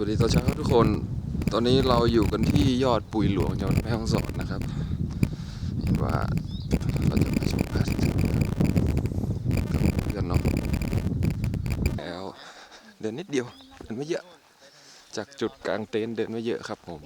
วัสดีตอนเช้าครับทุกคน ตอนนี้เราอยู่กันที่ยอดปุยหลวงจังหวัดแม่ฮ่องสอนนะครับเห็นว่าเราจะมาชมพระอาทิตย์ขึ้นนะครับกับเพื่อนเนาะแล้วเดินนิดเดียวเดินไม่เยอะ จากจุดกลางเต็นท์เดินไม่เยอะครับผม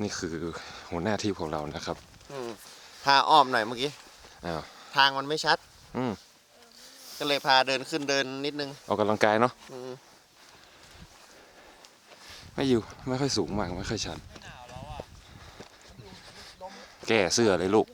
นี่คือหัวหน้าทีมของเรานะครับอืมพาอ้อมหน่อยเมื่อกี้อ้าวทางมันไม่ชัด อืมก็เลยพาเดินขึ้นเดินนิดนึง ออกกำลังกายเนาะอืม ไม่อยู่ไม่ค่อยสูงมากไม่ค่อยชัน แก่เสื้อเลยลูก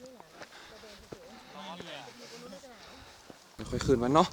ไม่ค่อยขึ้นมันเนาะ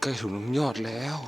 ใกล้ถึงยอดแล้ว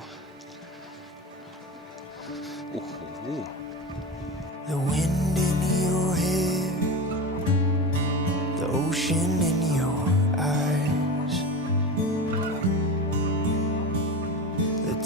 โอ้โห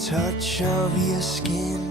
touch of your skin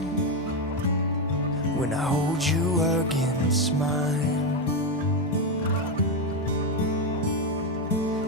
when I hold you against mine,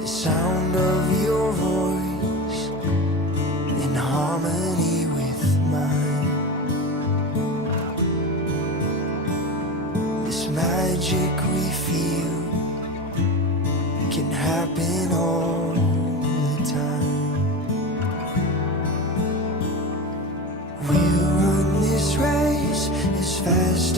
the sound of your voice in harmony with mine. This magic we feel can happen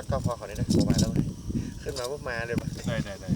ก็ก็พอเขาได้นะผมมาแล้วเว้ยขึ้นมาปุ๊บมาเลยปะได้ได้ได้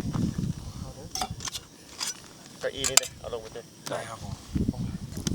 เก้าอี้นี่เลยเอาลงไปเลยได้ครับผม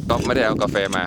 ก็ไม่ได้เอากาแฟมา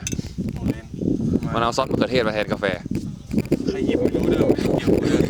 มันเอาซอสมะเขือเทศมาแทนกาแฟใครหยิบไม่รู้เรื่อหยิบรู้เด้อ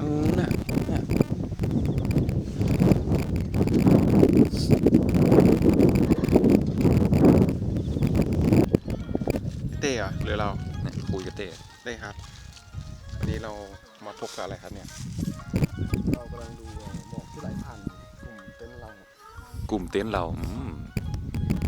อืมน่ะน่ะ เต้เหรอหรือ เราเนี่ยคุยกับเต้ได้ครับวันนี้เรามาพบกับอะไรครับเนี่ย เรากำลังดูหมอกที่ไหลผ่านกลุ่มเต็นท์เรากลุ่มเต็นท์เราอืม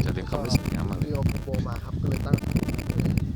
จะเป็นเขาไม่สวยงามมากเลยเรียวโปรมาครับก็เลยตั้ง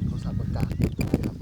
เขาสารประกาศนะครับ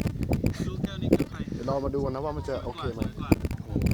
เดี๋ยวเรามาดูกันนะว่ามันจะโอเคไหมโอ้โห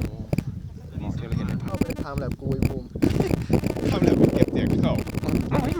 หมอกที่เราเห็นในภาเข้าพไปในทางแบบกูไอบูมทำแล้วเก็บเสียงที่เขาเต้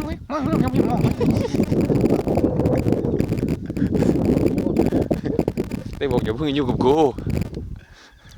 บอกอย่าเพิ่ง ยุ่งกับกู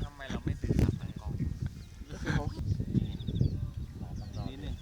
ทำไมเราไม่ติดซับทางกองนิดนึง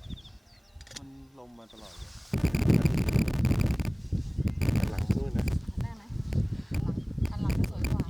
มันลมมาตลอดเลยหลังนู่นนะ ได้ไหมอันหลังจะสวยกว่า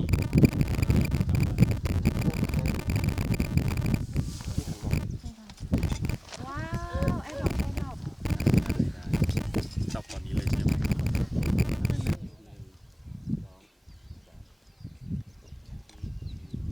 ว้าว ไอ้ดอกไอ้ดอก จับตอนนี้เลยใช่ไหม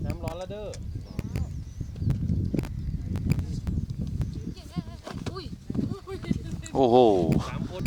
น้ำร้อนแล้วเด้ออุ้ยโอ้โหสามคน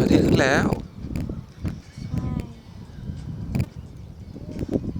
อาทิตย์ขึ้นแล้ว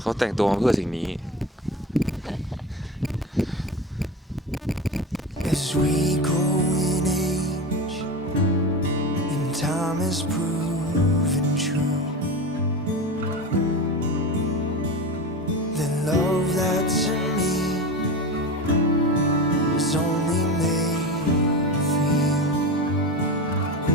เขาแต่งตัวมาเพื่อสิ่งนี้ As we prove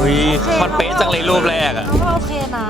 อุ้ยมันเป๊ะจังเลยรูปแรกอะเขาว่าโอเคนะ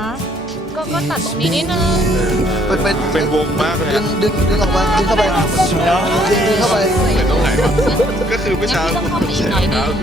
ก็ก็ตัดตรงนี้นิดนึงเป็นเป็นเป็นวงมากเลยดึงดึงดึงออกมาดึงเข้าไปดึงดึงเข้าไปเป็นตรงไหนวะก็คือเมื่อเช้าต้องเข้าไปอีกหน่อยนึง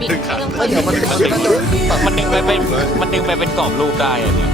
มีดึงขาต้องเอ้ยเดี๋ยวมันมันน่าจะปรับมันดึงไปเป็นมันดึงไปเป็นกรอบรูปได้อะเนี่ย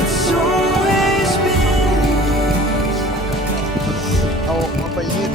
It's always been you. เอาเอาไปยืด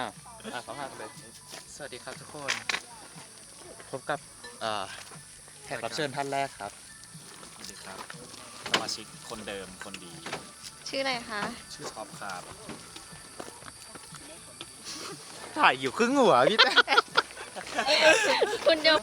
อะสัมภาษณ์เลยสวัสดีครับทุกคน พบกับเอ่อแขกรับเชิญท่านแรกครับ สวัสดีครับสมาชิกคนเดิมคนดี ชื่ออะไรคะ ชื่อท็อปครับถ่ายอยู่ครึ่งหัวพี่แจ๊คคุณเดียว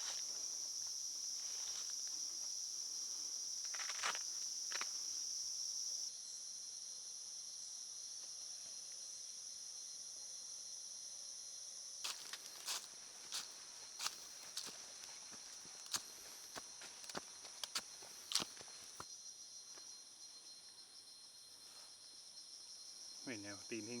ไม่แนวตีนหิ้ง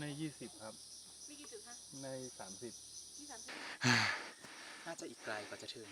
ในยี่สิบครับ มีกี่จุดคะในสามสิบที่สามสิบน่าจะอีกไกลกว่าจะถึง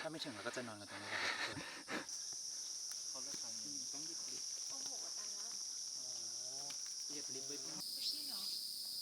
ถ้าไม่ถึงเราก็จะนอนกันตรงนี้แหละทุกคน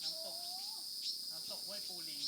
น้ำตกห้วยปูลิง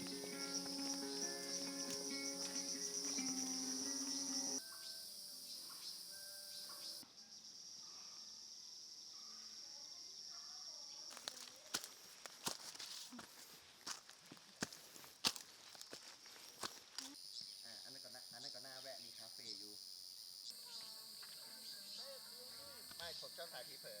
ไม่ผมชอบถ่ายผีเผลอ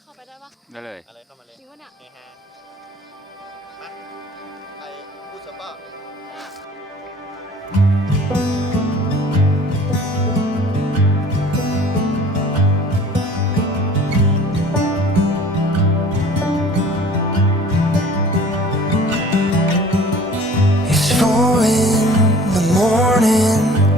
เข้าไปได้ปะได้เลย อะไรเข้ามาเลยจริงปะเนี่ย เฮฮามาไอ้พูดสบ้า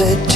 said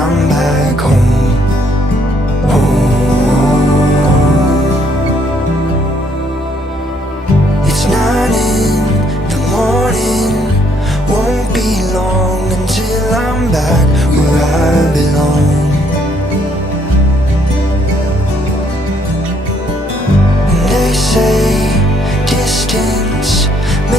上太空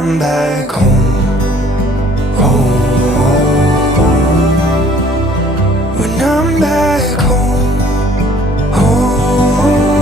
I'm back home. Home, home, home. When I'm back home. Home.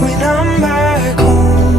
When I'm back home.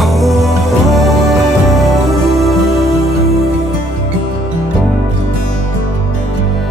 Home.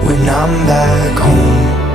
When I'm back home.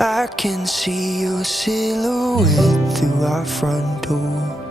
I can see your silhouette through our front door.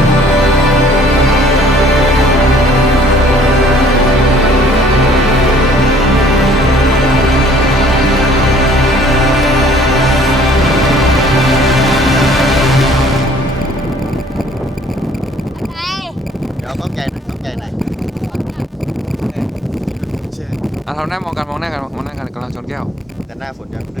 ฝนยัง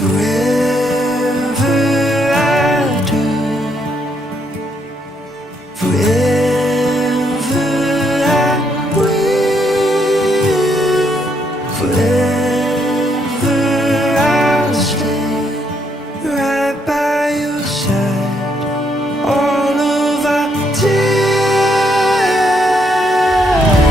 free.